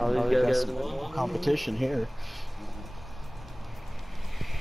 Oh, you got some competition here.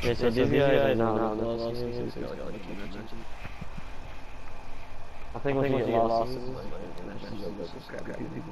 Yeah, so these guys are not lost games, so like, like you mentioned. I think once you get lost, it's like, international just grab people.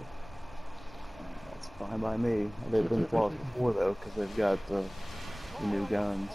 That's fine by me. They've been flawed before though, because they've got the, the new guns.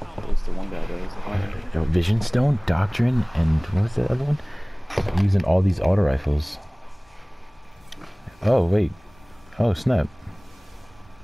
At least the one guy does. Yo, Vision Stone, Doctrine, and what was the other one? Using all these auto rifles. Oh wait. Oh snap.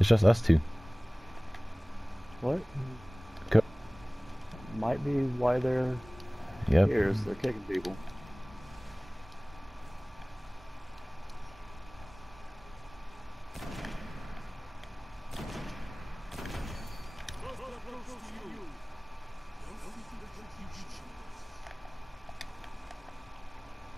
It's just us two. What? Co- Might be why they're Yep. here, is they're kicking people.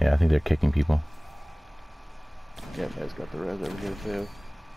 Yeah, I think they're kicking people. Yeah, Med's got the res over here too.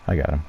I got him.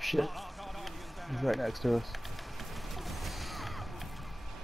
Shit. He's right next to us.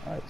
Nice.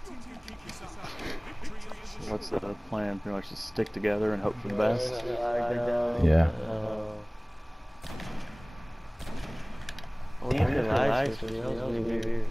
So what's the plan? Pretty much just stick together and hope for the best. Yeah. You can lag for me, that was really weird.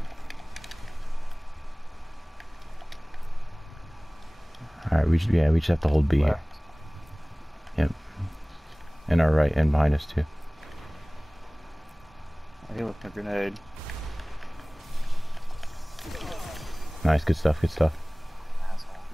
Alright, we should, yeah, we just have to hold B. Left. Yep. And our right and behind us too. I hit with my grenade. Nice, good stuff, good stuff.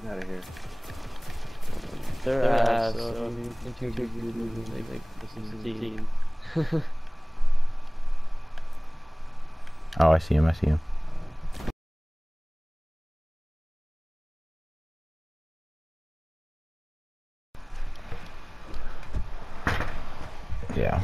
Get out of here. They're ass, so I mean, two good dudes, like, like, this is the team. Oh, I see him, I see him. Yeah.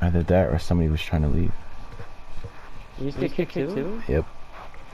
Either that or somebody was trying to leave. You used to get kicked too? Yep.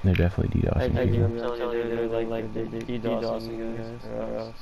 They're definitely I, I do. I'm telling you, they're like, like, they're DDoSing guys, or.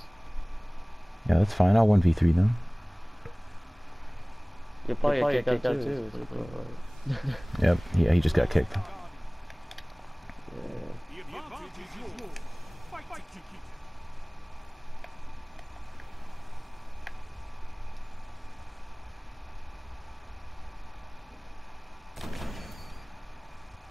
Yeah, that's fine. I'll 1v3 them. You'll probably get kicked out too. so it's Yep. Yeah, he just got kicked. Yeah.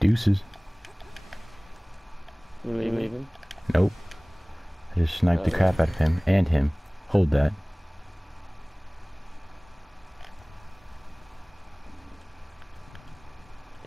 Deuces. You mm-hmm. leaving? Nope. I just sniped the Oh. crap out of him and him. Hold that.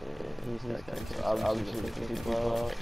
Yeah, he's that guy, so obviously kicking people out.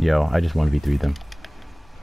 Yo, I just 1v3 them.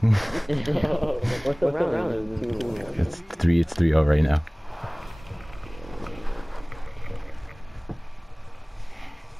What's the round? Is it two to one? It's 3 it's 3-0 right now.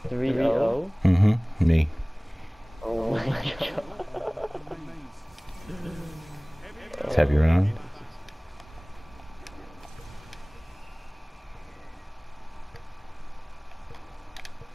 Three oh? Mm-hmm. Me. Oh my god. It's heavy round.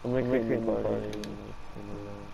I'm gonna create a new party.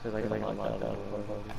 Cause I can like lock out one party.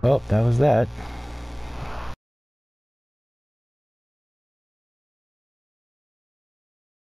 Well, that was that.